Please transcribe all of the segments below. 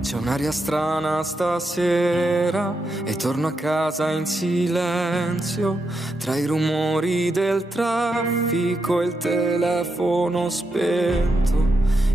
C'è un'aria strana stasera e torno a casa in silenzio. Tra i rumori del traffico e il telefono spento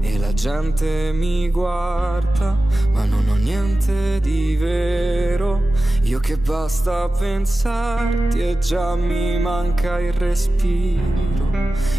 e la gente mi guarda ma non ho niente di vero io che basta pensarti e già mi manca il respiro.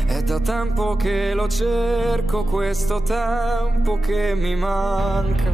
È da tempo che lo cerco questo tempo che mi manca.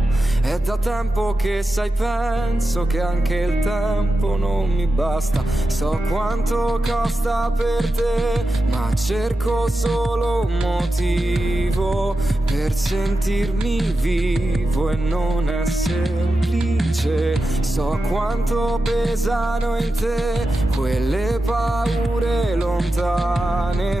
È da tempo che sai penso che anche il tempo non mi basta. So quanto costa per te ma cerco solo un motivo Per sentirmi vivo e non è semplice. So quanto pesano in te. Quelle paure lontane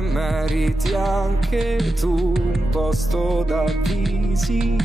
Meriti anche tu un posto da visitare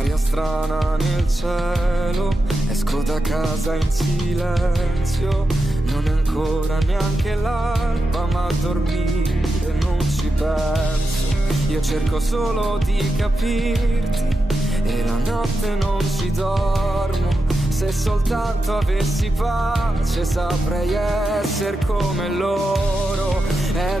C'è un'aria strana nel cielo, esco da casa in silenzio, non è ancora neanche l'alba, ma dormire non ci penso. Io cerco solo di capirti e la notte non ci dormo. Se soltanto avessi pace saprei essere come loro. È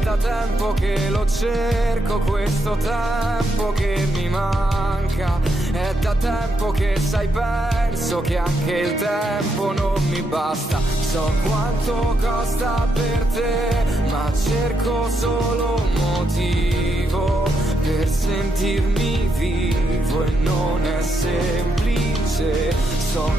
da tempo che lo cerco, questo tempo che mi manca. È da tempo che sai, penso che anche il tempo non mi basta. So quanto costa per te, ma cerco solo un motivo per sentirmi vivo e non è semplice. So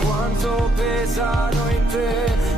quanto pesano in te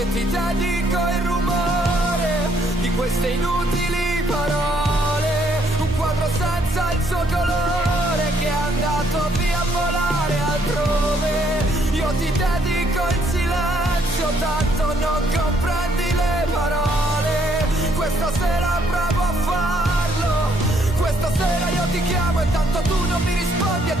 e ti dedico il rumore di queste inutili parole, un quadro senza il suo colore che è andato via a volare altrove. Io ti dedico il silenzio, tanto non comprendi le parole. Questa sera provo a farlo. Questa sera io ti chiamo e tanto tu non mi rispondi e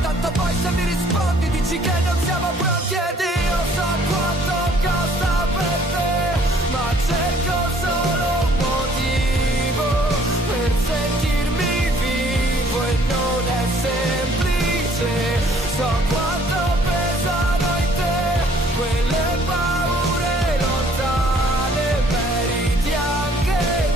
tanto poi se mi rispondi dici che non